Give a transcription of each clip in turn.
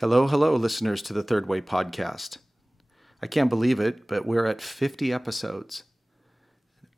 Hello, hello, listeners to the Third Way podcast. I can't believe it, but we're at 50 episodes.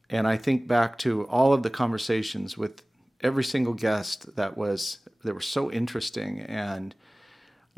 And I think back to all of the conversations with every single guest that was that were so interesting and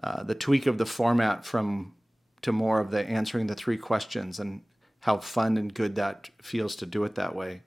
uh, the tweak of the format from to more of the answering the three questions and how fun and good that feels to do it that way.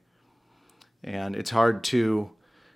And it's hard to,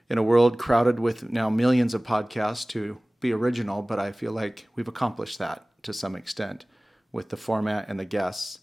in a world crowded with now millions of podcasts, to be original, but I feel like we've accomplished that to some extent with the format and the guests.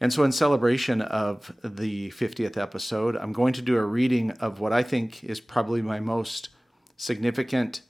And so, in celebration of the 50th episode, I'm going to do a reading of what I think is probably my most significant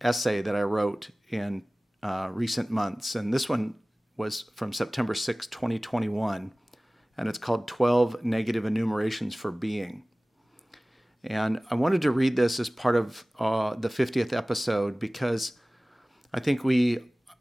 essay that I wrote in uh, recent months. And this one was from September 6, 2021, and it's called 12 Negative Enumerations for Being. And I wanted to read this as part of uh, the 50th episode because I think we,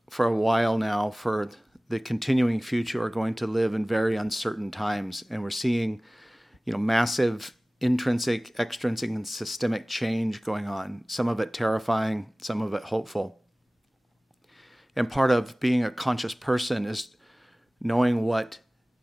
for a while now, for the continuing future, are going to live in very uncertain times. And we're seeing, you know, massive intrinsic, extrinsic, and systemic change going on, some of it terrifying, some of it hopeful. And part of being a conscious person is knowing what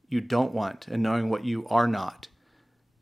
you don't want and knowing what you are not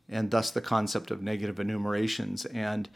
and thus the concept of negative enumerations. And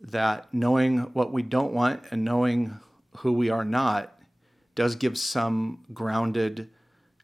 that knowing what we don't want and knowing who we are not does give some grounded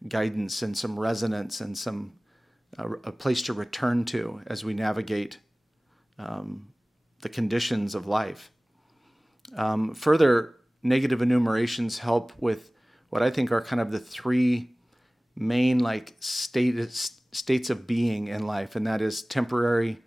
guidance and some resonance and some uh, a place to return to as we navigate um, the conditions of life. Um, further, negative enumerations help with what I think are kind of the three main like status states of being in life, and that is temporary,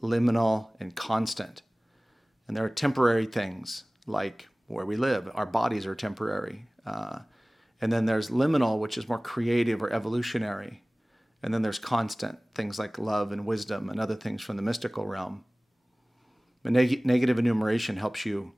liminal, and constant. And there are temporary things like where we live, our bodies are temporary. Uh, and then there's liminal, which is more creative or evolutionary. And then there's constant, things like love and wisdom and other things from the mystical realm. Neg- negative enumeration helps you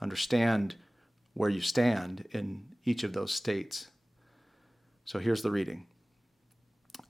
understand where you stand in each of those states. So here's the reading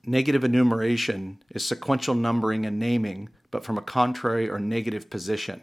negative enumeration is sequential numbering and naming, but from a contrary or negative position.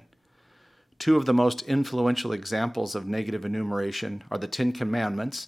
Two of the most influential examples of negative enumeration are the Ten Commandments,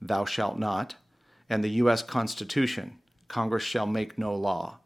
Thou shalt not, and the U.S. Constitution, Congress shall make no law.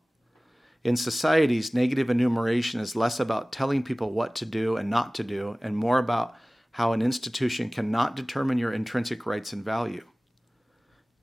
In societies, negative enumeration is less about telling people what to do and not to do, and more about how an institution cannot determine your intrinsic rights and value.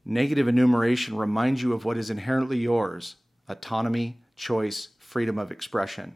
Negative enumeration reminds you of what is inherently yours autonomy, choice, freedom of expression.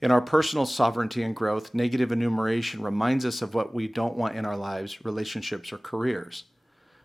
In our personal sovereignty and growth, negative enumeration reminds us of what we don't want in our lives, relationships, or careers.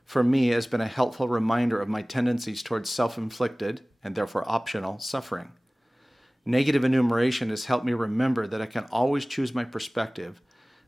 For me, it has been a helpful reminder of my tendencies towards self inflicted, and therefore optional, suffering. Negative enumeration has helped me remember that I can always choose my perspective,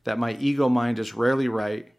that my ego mind is rarely right,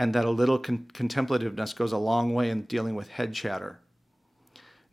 and that a little con- contemplativeness goes a long way in dealing with head chatter.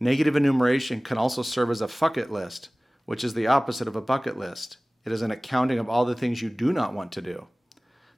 Negative enumeration can also serve as a fuck it list, which is the opposite of a bucket list. It is an accounting of all the things you do not want to do.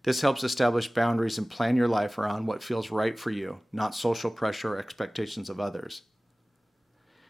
This helps establish boundaries and plan your life around what feels right for you, not social pressure or expectations of others.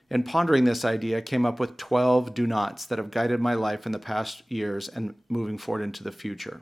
In pondering this idea, I came up with 12 do nots that have guided my life in the past years and moving forward into the future.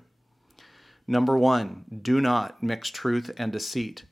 Number one, do not mix truth and deceit.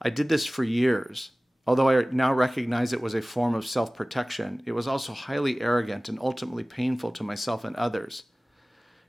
I did this for years. Although I now recognize it was a form of self protection, it was also highly arrogant and ultimately painful to myself and others.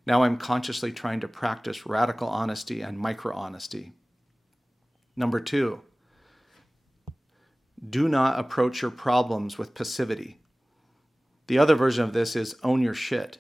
Now I'm consciously trying to practice radical honesty and micro honesty. Number two, do not approach your problems with passivity. The other version of this is own your shit.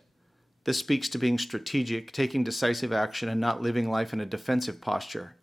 This speaks to being strategic, taking decisive action, and not living life in a defensive posture.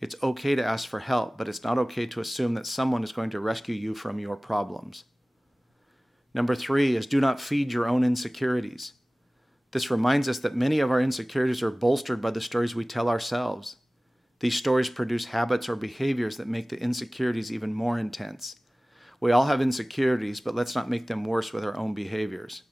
It's okay to ask for help, but it's not okay to assume that someone is going to rescue you from your problems. Number three is do not feed your own insecurities. This reminds us that many of our insecurities are bolstered by the stories we tell ourselves. These stories produce habits or behaviors that make the insecurities even more intense. We all have insecurities, but let's not make them worse with our own behaviors.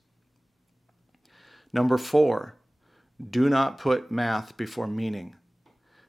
Number four, do not put math before meaning.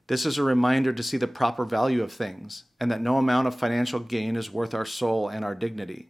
This is a reminder to see the proper value of things and that no amount of financial gain is worth our soul and our dignity.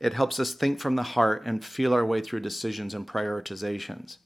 It helps us think from the heart and feel our way through decisions and prioritizations.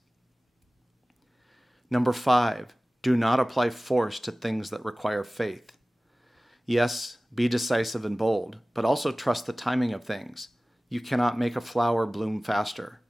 Number five, Do not apply force to things that require faith. Yes, be decisive and bold, but also trust the timing of things. You cannot make a flower bloom faster.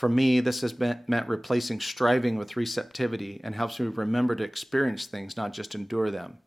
For me, this has been, meant replacing striving with receptivity and helps me remember to experience things, not just endure them.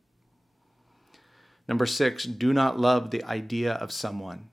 Number six, do not love the idea of someone.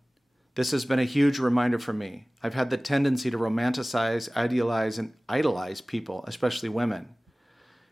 This has been a huge reminder for me. I've had the tendency to romanticize, idealize, and idolize people, especially women.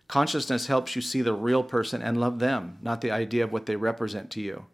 Consciousness helps you see the real person and love them, not the idea of what they represent to you.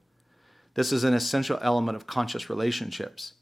This is an essential element of conscious relationships.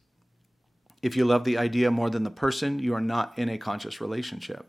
If you love the idea more than the person, you are not in a conscious relationship.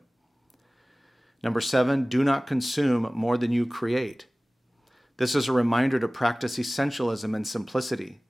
Number seven, do not consume more than you create. This is a reminder to practice essentialism and simplicity.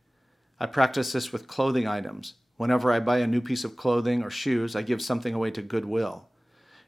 I practice this with clothing items. Whenever I buy a new piece of clothing or shoes, I give something away to Goodwill.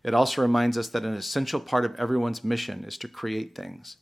It also reminds us that an essential part of everyone's mission is to create things.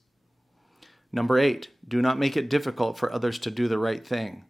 Number eight, do not make it difficult for others to do the right thing.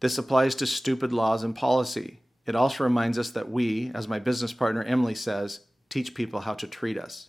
This applies to stupid laws and policy. It also reminds us that we, as my business partner Emily says, teach people how to treat us.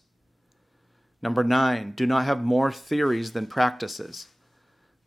Number nine, do not have more theories than practices.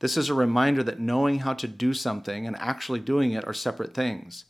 This is a reminder that knowing how to do something and actually doing it are separate things.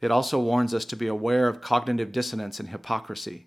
It also warns us to be aware of cognitive dissonance and hypocrisy.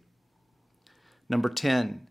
Number 10,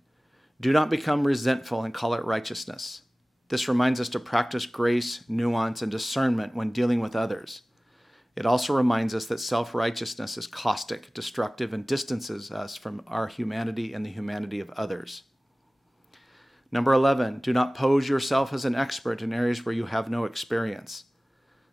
do not become resentful and call it righteousness. This reminds us to practice grace, nuance, and discernment when dealing with others. It also reminds us that self righteousness is caustic, destructive, and distances us from our humanity and the humanity of others. Number 11, do not pose yourself as an expert in areas where you have no experience.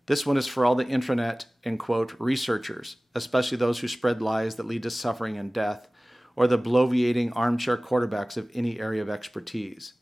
This one is for all the intranet, and quote, researchers, especially those who spread lies that lead to suffering and death, or the bloviating armchair quarterbacks of any area of expertise.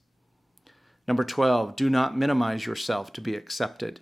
Number 12, do not minimize yourself to be accepted.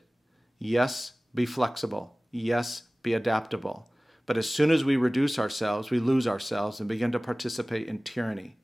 Yes, be flexible. Yes, be adaptable. But as soon as we reduce ourselves, we lose ourselves and begin to participate in tyranny.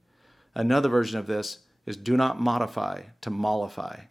Another version of this is do not modify to mollify.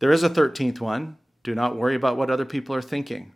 There is a 13th one. Do not worry about what other people are thinking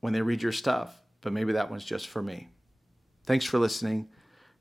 when they read your stuff, but maybe that one's just for me. Thanks for listening.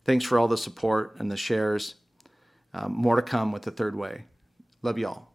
Thanks for all the support and the shares. Um, more to come with the third way. Love y'all.